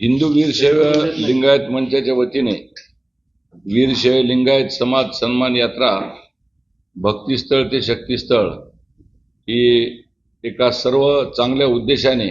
हिंदू वीरशैव लिंगायत मंचाच्या वतीने वीरशैव लिंगायत समाज सन्मान यात्रा भक्तिस्थळ ते शक्तीस्थळ ही एका सर्व चांगल्या उद्देशाने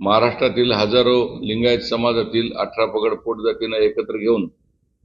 महाराष्ट्रातील हजारो लिंगायत समाजातील अठरा पगड पोट जातीनं एकत्र घेऊन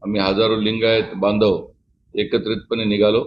आम्ही हजारो लिंगायत बांधव एकत्रितपणे निघालो.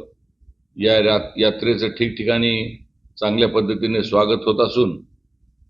या यात्रेचं ठिकठिकाणी चांगल्या पद्धतीने स्वागत होत असून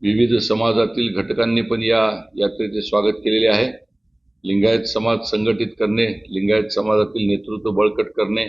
विविध समाजातील घटकांनी पण या यात्रेचे स्वागत केलेले आहे. लिंगायत समाज संघटित करणे लिंगायत समाजातील नेतृत्व बळकट करणे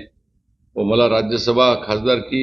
व मला राज्यसभा खासदारकी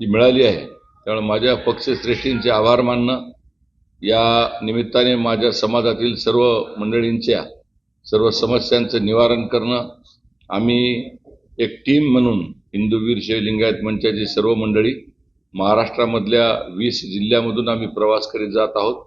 जी मिळाली आहे त्यामुळे माझ्या पक्षश्रेष्ठींचे आभार मानणं या निमित्ताने माझ्या समाजातील सर्व मंडळींच्या सर्व समस्यांचं निवारण करणं आम्ही एक टीम म्हणून हिंदू वीर शैव लिंगायत मंचाची सर्व मंडळी महाराष्ट्रामधल्या वीस जिल्ह्यामधून आम्ही प्रवास करीत जात आहोत.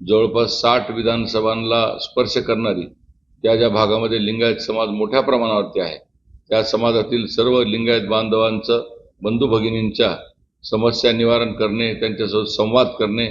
जवळपास साठ विधानसभांना स्पर्श करणारी त्या ज्या भागामध्ये लिंगायत समाज मोठ्या प्रमाणावरती आहे त्या समाजातील सर्व लिंगायत बांधवांचं बंधू भगिनींच्या समस्या निवारण करणे त्यांच्यासोबत संवाद करणे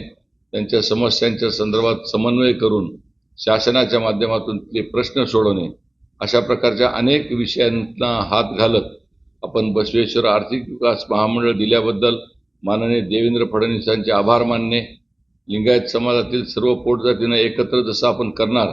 त्यांच्या समस्यांच्या संदर्भात समन्वय करून शासनाच्या माध्यमातून ते प्रश्न सोडवणे अशा प्रकारच्या अनेक विषयांना हात घालत आपण बसवेश्वर आर्थिक विकास महामंडळ दिल्याबद्दल माननीय देवेंद्र फडणवीसांचे आभार मानणे लिंगायत समाजातील सर्व पोटजातीनं एकत्र जसं आपण करणार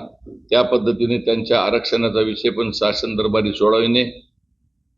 त्या पद्धतीने त्यांच्या आरक्षणाचा विषय पण शासन दरबारी सोडविणे.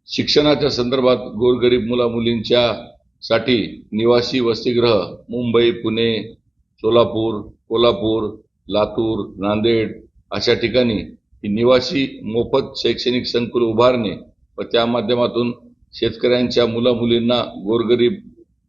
शिक्षणाच्या संदर्भात गोरगरीब मुला मुलींच्या साठी निवासी वसतिगृह मुंबई पुणे सोलापूर कोल्हापूर लातूर नांदेड अशा ठिकाणी ही निवासी मोफत शैक्षणिक संकुल उभारणे व त्या माध्यमातून शेतकऱ्यांच्या मुला मुलींना गोरगरीब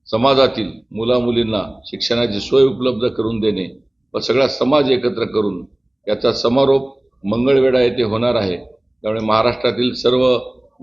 समाजातील मुलामुलींना शिक्षणाची सोय उपलब्ध करून देणे व सगळा समाज एकत्र करून याचा समारोप मंगळवेढा येथे होणार आहे. त्यामुळे महाराष्ट्रातील सर्व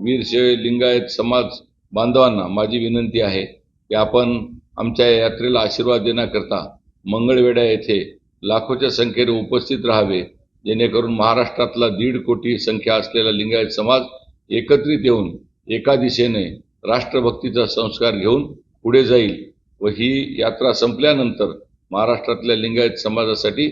वीरशैव लिंगायत समाज बांधवांना माझी विनंती आहे की आपण आमच्या या यात्रेला आशीर्वाद देण्याकरता मंगळवेढा येथे लाखोच्या संख्येने उपस्थित राहावे. जेणेकरून महाराष्ट्रातला दीड कोटी संख्या असलेला लिंगायत समाज एकत्रित येऊन एका दिशेने राष्ट्रभक्तीचा संस्कार घेऊन पुढे जाईल व ही यात्रा संपल्यानंतर महाराष्ट्रातल्या लिंगायत समाजासाठी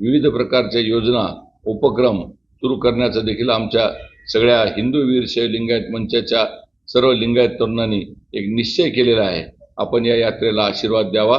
विविध प्रकारच्या योजना उपक्रम सुरू करण्याचा देखील आमच्या सगळ्या हिंदू वीरशैव लिंगायत मंचाच्या सर्व लिंगायत तरुणांनी एक निश्चय केलेला आहे. आपण या यात्रेला आशीर्वाद द्यावा.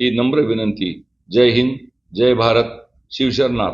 ही नम्र विनंती. जय हिंद जय भारत. शिवशरणार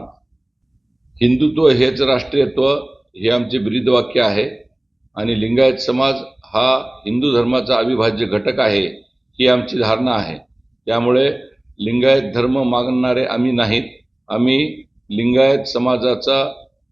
हिंदुत्व हेच राष्ट्रीयत्व हे आमचे ब्रीदवाक्य आहे आणि लिंगायत समाज हा हिंदू धर्माचा अविभाज्य घटक आहे ही आमची धारणा आहे. त्यामुळे लिंगायत धर्म मागणारे आम्ही नाहीत. आम्ही लिंगायत समाजाचा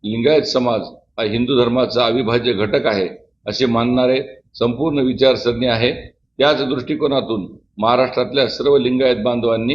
लिंगायत समाज हा हिंदू धर्माचा अविभाज्य घटक आहे असे मानणारे संपूर्ण विचारसरणी आहे. त्याच दृष्टिकोनातून महाराष्ट्रातल्या सर्व लिंगायत बांधवांनी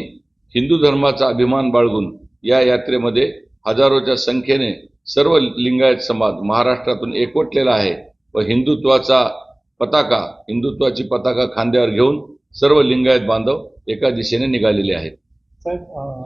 हिंदू धर्माचा अभिमान बाळगून या यात्रेमध्ये हजारोच्या संख्येने सर्व लिंगायत समाज महाराष्ट्रातून एकवटलेला आहे व हिंदुत्वाचा पताका हिंदुत्वाची पताका खांद्यावर घेऊन सर्व लिंगायत बांधव एका दिशेने निघालेले आहेत. त्याचा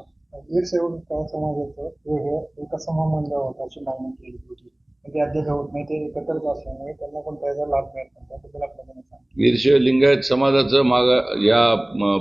वीरशैव लिंगायत समाजाचं माग या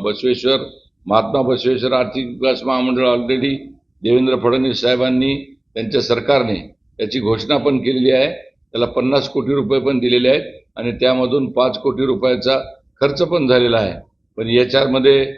बसवेश्वर महात्मा बसवेश्वर आर्थिक विकास महामंडळ ऑलरेडी देवेंद्र फडणवीस साहेबांनी त्यांच्या सरकारने याची घोषणा पण केलेली आहे. त्याला पन्नास कोटी रुपये पण दिलेले आहेत आणि त्यामधून पाच कोटी रुपयाचा खर्च पण झालेला आहे. पण याच्यामध्ये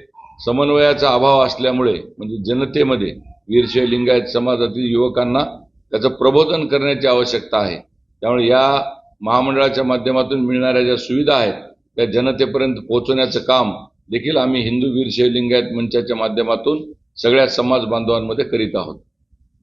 समन्वयाचा अभाव असल्यामुळे म्हणजे जनतेमध्ये वीरशैव लिंगायत समाजातील युवकांना त्याचं प्रबोधन करण्याची आवश्यकता आहे. त्यामुळे या महामंडळाच्या माध्यमातून मिळणाऱ्या ज्या सुविधा आहेत त्या जनतेपर्यंत पोहोचवण्याचं काम देखील आम्ही हिंदू वीरशैव लिंगायत मंचाच्या माध्यमातून सगळ्या समाज बांधवांमध्ये करीत आहोत.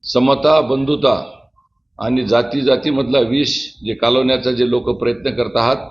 समता बंधुता आणि जाती जातीमधला विष जे कालवण्याचा जे लोक प्रयत्न करत आहात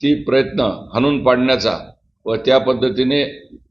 ती प्रयत्न हाणून पाडण्याचा व त्या पद्धतीने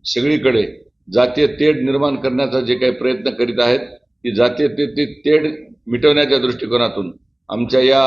सगळीकडे जातीय तेढ निर्माण करण्याचा जे काही प्रयत्न करीत आहेत ती जातीय ते ते तेढ मिटवण्याच्या दृष्टिकोनातून आमच्या या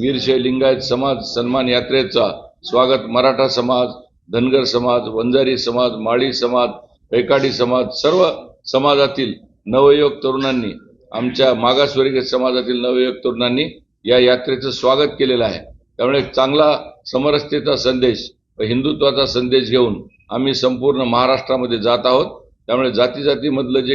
वीरशैव लिंगायत समाज सन्मान यात्रेचा स्वागत मराठा समाज धनगर समाज वंजारी समाज माळी समाज पैकाडी समाज सर्व समाजातील नवयुवक तरुणांनी आमच्या मागासवर्गीय समाजातील नवयुवक तरुणांनी या यात्रेचं स्वागत केलेलं आहे. त्यामुळे चांगला समरसतेचा संदेश व हिंदुत्वाचा संदेश घेऊन आम्ही संपूर्ण महाराष्ट्रामध्ये जात आहोत. त्यामुळे जाती जातीमधलं जे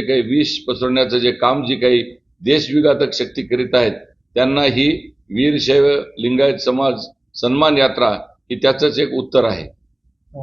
काही विष पसरवण्याचं जे काम जी काही देशविघातक शक्ती करीत आहेत त्यांना ही वीरशैव लिंगायत समाज सन्मान यात्रा ही त्याचंच एक उत्तर आहे.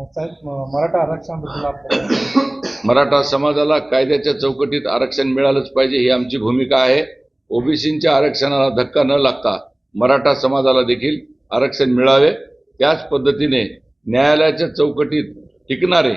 साहेब मराठा आरक्षणाबद्दल मराठा समाजाला कायद्याच्या चौकटीत आरक्षण मिळालंच पाहिजे ही आमची भूमिका आहे. ओबीसींच्या आरक्षणाला धक्का न लागता मराठा समाजाला देखील आरक्षण मिळावे. त्याच पद्धतीने न्यायालयाच्या चौकटीत टिकणारे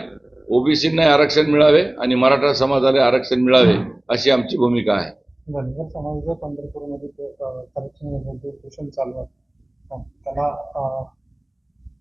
ओबीसींना आरक्षण मिळावे आणि मराठा समाजाला आरक्षण मिळावे अशी आमची भूमिका आहे. धनगर समाजाचं पंढरपूरमध्ये आरक्षण चालू आहे त्याला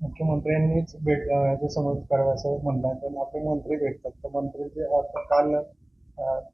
मुख्यमंत्र्यांनीच भेट समज करावे असं म्हणणं पण आपले मंत्री भेटतात. तर मंत्री जे आता काल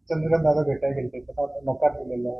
चंद्रकांत दादा भेटायला गेले तर आता नकार दिलेला.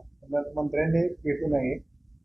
मंत्र्यांनी भेटू नये.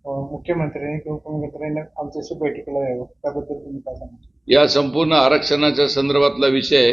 मुख्यमंत्र्यांनी किंवा उपमुख्यमंत्र्यांनी आमच्याशी बैठकीला यावं. त्याबद्दल तुम्ही काय सांगा या संपूर्ण आरक्षणाच्या संदर्भातला विषय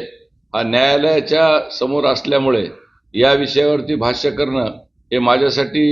हा न्यायालयाच्या समोर असल्यामुळे या विषयावरती भाष्य करणं हे माझ्यासाठी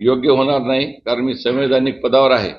योग्य होणार नाही. कारण मी संवैधानिक पदावर आहे.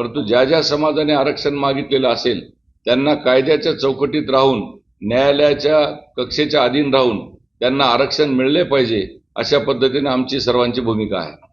परंतु ज्या ज्या समाजाने आरक्षण मागितलेलं असेल त्यांना कायद्याच्या चौकटीत राहून न्यायालयाच्या कक्षेच्या अधीन राहून त्यांना आरक्षण मिळले पाहिजे अशा पद्धतीने आमची सर्वांची भूमिका आहे.